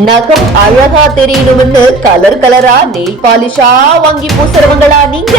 நகம் அழகா தெரியணும்னு கலர் கலரா நெயில் பாலிஷா வாங்கி பூசுறவங்களா நீங்க?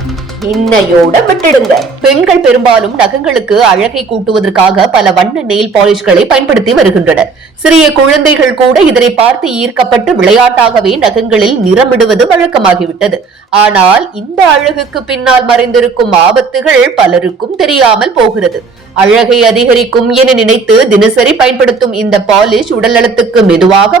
இன்னையோட விட்டுடுங்க. பெண்கள் பெரும்பாலும் நகங்களுக்கு அழகை கூட்டுவதற்காக பல வண்ண நெயில் பாலிஷ்களை பயன்படுத்தி வருகின்றனர். சிறிய குழந்தைகள் கூட இதனை பார்த்து ஈர்க்கப்பட்டு விளையாட்டாகவே நகங்களில் நிறமிடுவது வழக்கமாகிவிட்டது. ஆனால் இந்த அழகுக்கு பின்னால் மறைந்திருக்கும் ஆபத்துகள் பலருக்கும் தெரியாமல் போகிறது. அழகை அதிகரிக்கும் என நினைத்து தினசரி பயன்படுத்தும் இந்த பாலிஷ் உடல் நலத்துக்கு மெதுவாக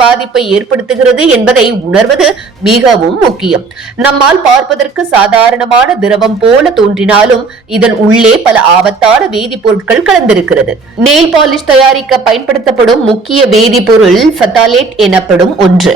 பாதிப்பை ஏற்படுத்துகிறது என்பதை உணர்வது மிகவும் முக்கியம். நம்மால் பார்ப்பதற்கு சாதாரணமான திரவம் போல தோன்றினாலும் இதன் உள்ளே பல ஆபத்தான வேதிப்பொருட்கள் கலந்திருக்கிறது. நெயில் பாலிஷ் தயாரிக்க பயன்படுத்தப்படும் முக்கிய வேதிப்பொருள் ஃபத்தாலேட் எனப்படும் ஒன்று.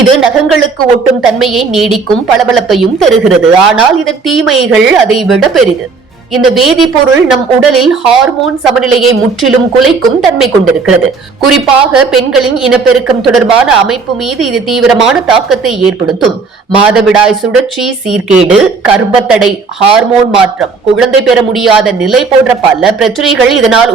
இது நகங்களுக்கு ஒட்டும் தன்மையை நீடிக்கும் பளபளப்பையும் தருகிறது. ஆனால் இதன் தீமைகள் அதை விட பெரிது. இந்த வேதிப்பொருள் நம் உடலில் ஹார்மோன் சமநிலையை முற்றிலும் குலைக்கும் தன்மை கொண்டிருக்கிறது. குறிப்பாக பெண்களின் இனப்பெருக்கம் தொடர்பான அமைப்பு மீது இது தீவிரமான தாக்கத்தை ஏற்படுத்தும். மாதவிடாய் சுழற்சி சீர்கேடு கர்ப்பத்தடை ஹார்மோன் மாற்றம் குழந்தை பெற முடியாத நிலை போன்ற பல பிரச்சனைகள் இதனால்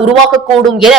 உருவாகக்கூடும் என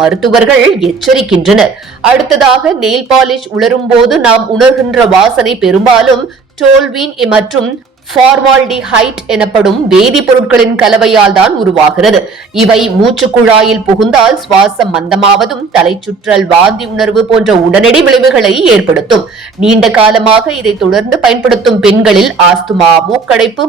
மருத்துவர்கள் எச்சரிக்கின்றனர். அடுத்ததாக நெயில் பாலிஷ் உலரும் போது நாம் உணர்கின்ற வாசனை பெரும்பாலும் டோல்வின் மற்றும் ஃபார்மால்டிஹைட் எனப்படும் வேதிப்பொருட்களின் கலவையால் தான் உருவாகிறது. இவை மூச்சு குழாயில் புகுந்தால் சுவாசம் மந்தமாவதும் தலைச்சுற்றல் வாந்தி உணர்வு போன்ற உடனடி விளைவுகளை ஏற்படுத்தும். நீண்ட காலமாக இதை தொடர்ந்து பயன்படுத்தும் பெண்களில் ஆஸ்துமா மூக்கடைப்பு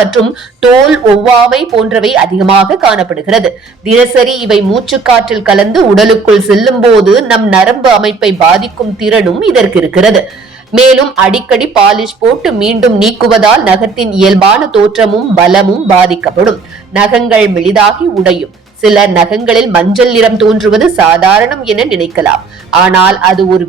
மற்றும் தோல் ஒவ்வாமை போன்றவை அதிகமாக காணப்படுகிறது. தினசரி இவை மூச்சுக்காற்றில் கலந்து உடலுக்குள் செல்லும் போது நம் நரம்பு அமைப்பை பாதிக்கும் திறனும் இதற்கு இருக்கிறது. மேலும் அடிக்கடி பாலிஷ் போட்டு மீண்டும் நீக்குவதால் நகத்தின் இயல்பான தோற்றமும் பலமும் பாதிக்கப்படும். நகங்கள் மெலிதாகி உடையும். சில நகங்களில் மஞ்சள் நிறம் தோன்றுவது சாதாரணம் என நினைக்கலாம். ஆனால் அது ஒரு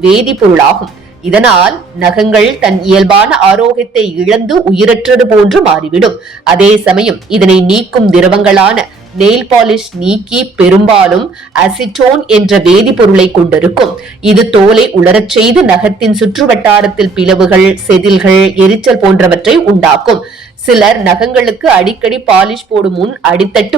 வேதிப்பொருளாகும் இதனால் நகங்கள் தன் இயல்பான ஆரோக்கியத்தை இழந்து உயிரற்றது போன்று மாறிவிடும். அதே சமயம் இதனை நீக்கும் திரவங்களான நெயில் பாலிஷ் நீக்கி பெரும்பாலும் அசிட்டோன் என்ற வேதிப்பொருளை கொண்டிருக்கும். இது தோலை உலரச் செய்து நகத்தின் சுற்றுவட்டாரத்தில் பிளவுகள் செதில்கள் எரிச்சல் போன்றவற்றை உண்டாக்கும். சிலர் நகங்களுக்கு அடிக்கடி பாலிஷ் போடும் முன் அடித்தட்டு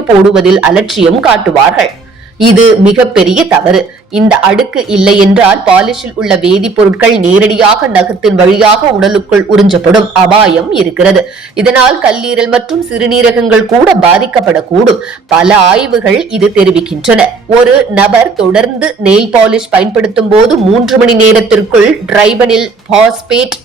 போடுவதில் அலட்சியம் காட்டுவார்கள். இது மிகப்பெரிய தவறு. இந்த அடுக்கு இல்லை என்றால் பாலிஷில் உள்ள வேதிப்பொருட்கள் நேரடியாக நகத்தின் வழியாக உடலுக்குள் உறிஞ்சப்படும் அபாயம் இருக்கிறது. இதனால் கல்லீரல் மற்றும் சிறுநீரகங்கள் கூட பாதிக்கப்படக்கூடும். பல ஆய்வுகள் இது தெரிவிக்கின்றன. ஒரு நபர் தொடர்ந்து நெயில் பாலிஷ் பயன்படுத்தும் போது மூன்று மணி நேரத்திற்குள் டிரைபனில் பாஸ்பேட்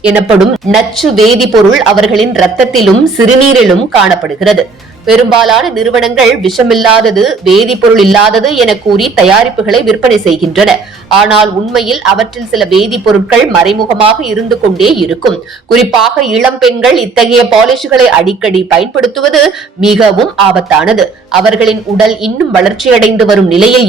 எனப்படும் நச்சு வேதிப்பொருள் அவர்களின் ரத்தத்திலும் சிறுநீரிலும் காணப்படுகிறது. பெரும்பாலான நிறுவனங்கள் விஷமில்லாதது வேதிப்பொருள் இல்லாதது என கூறி தயாரிப்புகளை விற்பனை செய்கின்றன. ஆனால் உண்மையில் அவற்றில் சில வேதிப்பொருட்கள் மறைமுகமாக இருந்து கொண்டே இருக்கும். குறிப்பாக இளம் பெண்கள் இத்தகைய பாலிஷ்களை அடிக்கடி பயன்படுத்துவது மிகவும் ஆபத்தானது. அவர்களின் உடல் இன்னும் வளர்ச்சியடைந்து வரும் நிலையில்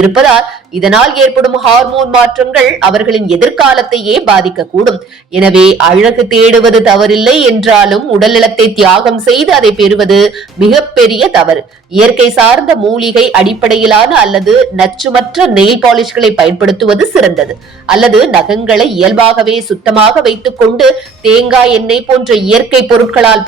இருப்பதால் இதனால் ஏற்படும் ஹார்மோன் மாற்றங்கள் அவர்களின் எதிர்காலத்தையே பாதிக்கக்கூடும். எனவே அழகு தேடுவது தவறில்லை என்றாலும் உடல் நலத்தை தியாகம் செய்து அதை பெறுவது மிகப்பெரிய தவறு. இயற்கை சார்ந்த மூலிகை அடிப்படையிலான அல்லது நச்சுமற்ற நெயில் பாலிஷ்களை பயன்படுத்துவது சிறந்தது. அல்லது நகங்களை இயல்பாகவே சுத்தமாக வைத்துக் கொண்டு தேங்காய் எண்ணெய் போன்ற இயற்கை பொருட்களால்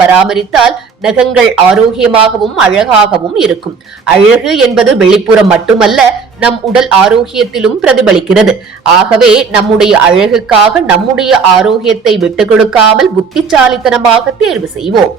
பராமரித்தால் நகங்கள் ஆரோக்கியமாகவும் அழகாகவும் இருக்கும். அழகு என்பது வெளிப்புறம் மட்டுமல்ல நம் உடல் ஆரோக்கியத்திலும் பிரதிபலிக்கிறது. ஆகவே நம்முடைய அழகுக்காக நம்முடைய ஆரோக்கியத்தை விட்டுக் கொடுக்காமல் புத்திசாலித்தனமாக தேர்வு செய்வோம்.